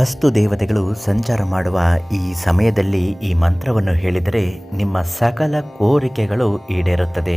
ಅಸ್ತು ದೇವತೆಗಳು ಸಂಚಾರ ಮಾಡುವ ಈ ಸಮಯದಲ್ಲಿ ಈ ಮಂತ್ರವನ್ನು ಹೇಳಿದರೆ ನಿಮ್ಮ ಸಕಲ ಕೋರಿಕೆಗಳು ಈಡೇರುತ್ತದೆ.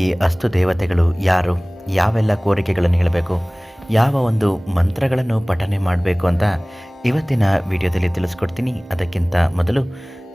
ಈ ಅಸ್ತು ದೇವತೆಗಳು ಯಾರು? ಯಾವೆಲ್ಲ ಕೋರಿಕೆಗಳನ್ನು ಹೇಳಬೇಕು? ಯಾವ ಒಂದು ಮಂತ್ರಗಳನ್ನು ಪಠನೆ ಮಾಡಬೇಕು ಅಂತ ಇವತ್ತಿನ ವಿಡಿಯೋದಲ್ಲಿ ತಿಳಿಸ್ಕೊಡ್ತೀನಿ. ಅದಕ್ಕಿಂತ ಮೊದಲು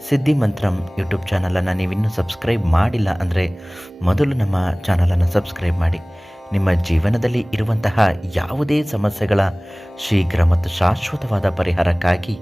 ಸಿದ್ಧಿ ಮಂತ್ರಂ ಯೂಟ್ಯೂಬ್ ಚಾನಲನ್ನು ನೀವಿನ್ನೂ ಸಬ್ಸ್ಕ್ರೈಬ್ ಮಾಡಿಲ್ಲ ಅಂದರೆ ಮೊದಲು ನಮ್ಮ ಚಾನಲನ್ನು ಸಬ್ಸ್ಕ್ರೈಬ್ ಮಾಡಿ. ನಿಮ್ಮ ಜೀವನದಲ್ಲಿ ಇರುವಂತಹ ಯಾವುದೇ ಸಮಸ್ಯೆಗಳ ಶೀಘ್ರ ಮತ್ತು ಶಾಶ್ವತವಾದ ಪರಿಹಾರಕ್ಕಾಗಿ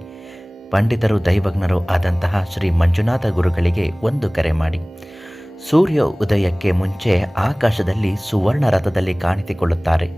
ಪಂಡಿತರು, ದೈವಜ್ಞರು ಆದಂತಹ ಶ್ರೀ ಮಂಜುನಾಥ ಗುರುಗಳಿಗೆ ಒಂದು ಕರೆ ಮಾಡಿ. ಸೂರ್ಯ ಉದಯಕ್ಕೆ ಮುಂಚೆ ಆಕಾಶದಲ್ಲಿ ಸುವರ್ಣ ರಥದಲ್ಲಿ ಕಾಣಿಸಿಕೊಳ್ಳುತ್ತಾರೆ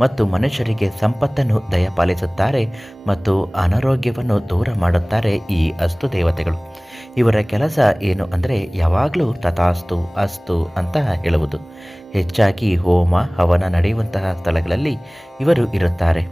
ಮತ್ತು ಮನುಷ್ಯರಿಗೆ ಸಂಪತ್ತನ್ನು ದಯಪಾಲಿಸುತ್ತಾರೆ ಮತ್ತು ಅನಾರೋಗ್ಯವನ್ನು ದೂರ ಮಾಡುತ್ತಾರೆ ಈ ಅಸ್ತು ದೇವತೆಗಳು. ಇವರ ಕೆಲಸ ಏನು ಅಂದರೆ ಯಾವಾಗಲೂ ತಥಾಸ್ತು, ಅಸ್ತು ಅಂತ ಹೇಳುವುದು. ಹೆಚ್ಚಾಗಿ ಹೋಮ, ಹವನ ನಡೆಯುವಂತಹ ಸ್ಥಳಗಳಲ್ಲಿ ಇವರು ಇರುತ್ತಾರೆ.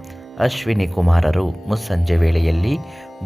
ಅಶ್ವಿನಿ ಕುಮಾರರು ಮುಸ್ಸಂಜೆ ವೇಳೆಯಲ್ಲಿ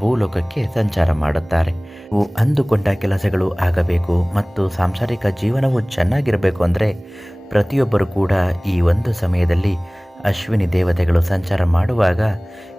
ಭೂಲೋಕಕ್ಕೆ ಸಂಚಾರ ಮಾಡುತ್ತಾರೆ. ಇವು ಅಂದುಕೊಂಡ ಕೆಲಸಗಳು ಆಗಬೇಕು ಮತ್ತು ಸಾಂಸಾರಿಕ ಜೀವನವು ಚೆನ್ನಾಗಿರಬೇಕು ಅಂದರೆ ಪ್ರತಿಯೊಬ್ಬರು ಕೂಡ ಈ ಒಂದು ಸಮಯದಲ್ಲಿ ಅಶ್ವಿನಿ ದೇವತೆಗಳು ಸಂಚಾರ ಮಾಡುವಾಗ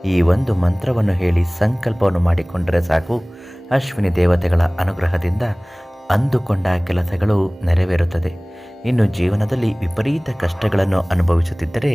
ಈ ಒಂದು ಮಂತ್ರವನ್ನು ಹೇಳಿ ಸಂಕಲ್ಪವನ್ನು ಮಾಡಿಕೊಂಡರೆ ಸಾಕು. ಅಶ್ವಿನಿ ದೇವತೆಗಳ ಅನುಗ್ರಹದಿಂದ ಅಂದುಕೊಂಡ ಕೆಲಸಗಳು ನೆರವೇರುತ್ತದೆ. ಇನ್ನು ಜೀವನದಲ್ಲಿ ವಿಪರೀತ ಕಷ್ಟಗಳನ್ನು ಅನುಭವಿಸುತ್ತಿದ್ದರೆ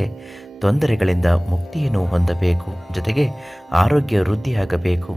ತೊಂದರೆಗಳಿಂದ ಮುಕ್ತಿಯನ್ನು ಹೊಂದಬೇಕು, ಜೊತೆಗೆ ಆರೋಗ್ಯ ವೃದ್ಧಿಯಾಗಬೇಕು,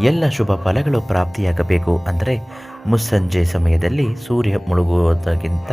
ಎಲ್ಲ ಶುಭ ಫಲಗಳು ಪ್ರಾಪ್ತಿಯಾಗಬೇಕು ಅಂದರೆ ಮುಸ್ಸಂಜೆ ಸಮಯದಲ್ಲಿ ಸೂರ್ಯ ಮುಳುಗುವುದಕ್ಕಿಂತ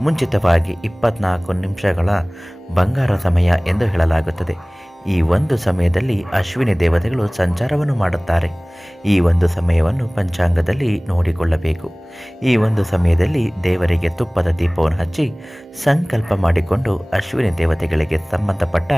ಮುಂಚಿತವಾಗಿ ಇಪ್ಪತ್ನಾಲ್ಕು ನಿಮಿಷಗಳ ಬಂಗಾರ ಸಮಯ ಎಂದು ಹೇಳಲಾಗುತ್ತದೆ. ಈ ಒಂದು ಸಮಯದಲ್ಲಿ ಅಶ್ವಿನಿ ದೇವತೆಗಳು ಸಂಚಾರವನ್ನು ಮಾಡುತ್ತಾರೆ. ಈ ಒಂದು ಸಮಯವನ್ನು ಪಂಚಾಂಗದಲ್ಲಿ ನೋಡಿಕೊಳ್ಳಬೇಕು. ಈ ಒಂದು ಸಮಯದಲ್ಲಿ ದೇವರಿಗೆ ತುಪ್ಪದ ದೀಪವನ್ನು ಹಚ್ಚಿ ಸಂಕಲ್ಪ ಮಾಡಿಕೊಂಡು ಅಶ್ವಿನಿ ದೇವತೆಗಳಿಗೆ ಸಂಬಂಧಪಟ್ಟ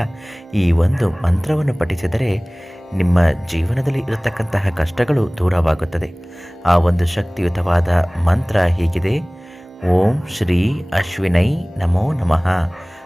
ಈ ಒಂದು ಮಂತ್ರವನ್ನು ಪಠಿಸಿದರೆ ನಿಮ್ಮ ಜೀವನದಲ್ಲಿ ಇರತಕ್ಕಂತಹ ಕಷ್ಟಗಳು ದೂರವಾಗುತ್ತದೆ. ಆ ಒಂದು ಶಕ್ತಿಯುತವಾದ ಮಂತ್ರ ಹೀಗಿದೆ. ಓಂ ಶ್ರೀ ಅಶ್ವಿನೈ ನಮೋ ನಮಃ.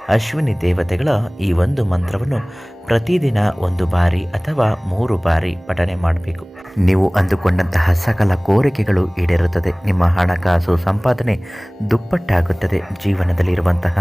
ಅಶ್ವಿನಿ ದೇವತೆಗಳ ಈ ಒಂದು ಮಂತ್ರವನ್ನು ಪ್ರತಿದಿನ ಒಂದು ಬಾರಿ ಅಥವಾ ಮೂರು ಬಾರಿ ಪಠನೆ ಮಾಡಬೇಕು. ನೀವು ಅಂದುಕೊಂಡಂತಹ ಸಕಲ ಕೋರಿಕೆಗಳು ಈಡೇರುತ್ತದೆ. ನಿಮ್ಮ ಹಣಕಾಸು ಸಂಪಾದನೆ ದುಪ್ಪಟ್ಟಾಗುತ್ತದೆ. ಜೀವನದಲ್ಲಿರುವಂತಹ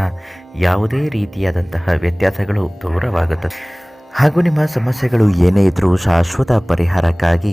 ಯಾವುದೇ ರೀತಿಯಾದಂತಹ ವ್ಯತ್ಯಾಸಗಳು ದೂರವಾಗುತ್ತದೆ ಹಾಗೂ ನಿಮ್ಮ ಸಮಸ್ಯೆಗಳು ಏನೇ ಇದ್ದರೂ ಶಾಶ್ವತ ಪರಿಹಾರಕ್ಕಾಗಿ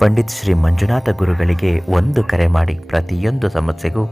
ಪಂಡಿತ್ ಶ್ರೀ ಮಂಜುನಾಥ ಗುರುಗಳಿಗೆ ಒಂದು ಕರೆ ಮಾಡಿ ಪ್ರತಿಯೊಂದು ಸಮಸ್ಯೆಗೂ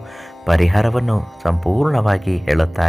ಪರಿಹಾರವನ್ನು ಸಂಪೂರ್ಣವಾಗಿ ಹೇಳುತ್ತಾರೆ.